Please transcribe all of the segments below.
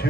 two,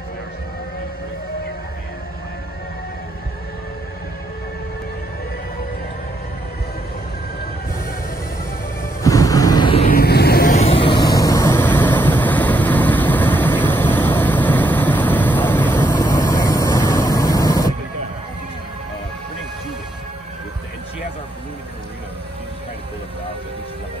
she has our balloon in her arena. She's just trying to build a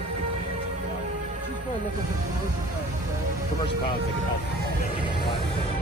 Commercial cars? Commercial like about. I think